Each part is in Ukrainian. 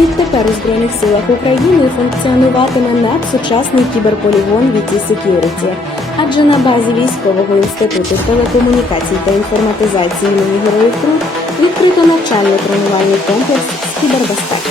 Відтепер у Збройних силах України функціонуватиме надсучасний кіберполігон VT Security, адже на базі військового інституту телекомунікацій та інформатизації імені Героїв Труд відкрито навчально-тренувальний комплекс з кібербезпеки.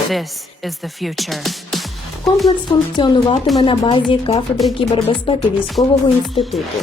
Комплекс функціонуватиме на базі кафедри кібербезпеки військового інституту.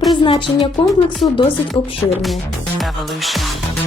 Призначення комплексу досить обширне.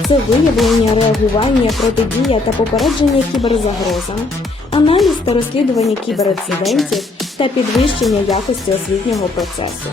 Це виявлення, реагування, протидія та попередження кіберзагрозам, аналіз та розслідування кіберинцидентів та підвищення якості освітнього процесу.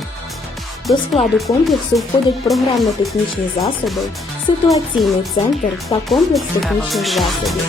До складу комплексу входять програмно-технічні засоби, ситуаційний центр та комплекс технічних засобів.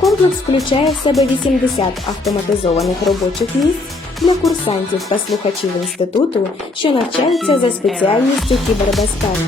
Комплекс включає в себе 80 автоматизованих робочих місць для курсантів та слухачів інституту, що навчаються за спеціальністю кібербезпеки.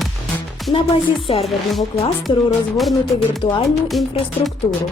На базі серверного кластеру розгорнуто віртуальну інфраструктуру.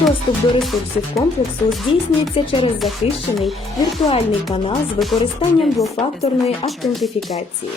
Доступ до ресурсів комплексу здійснюється через захищений віртуальний канал з використанням двофакторної автентифікації.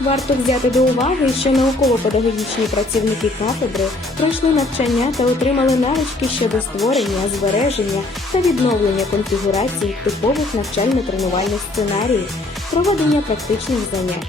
Варто взяти до уваги, що науково-педагогічні працівники кафедри пройшли навчання та отримали навички щодо створення, збереження та відновлення конфігурацій типових навчально-тренувальних сценаріїв, проведення практичних занять,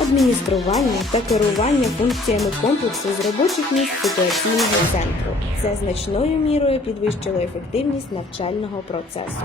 адміністрування та керування функціями комплексу з робочих місць ситуаційного центру. Це значною мірою підвищило ефективність навчального процесу.